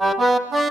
Müzik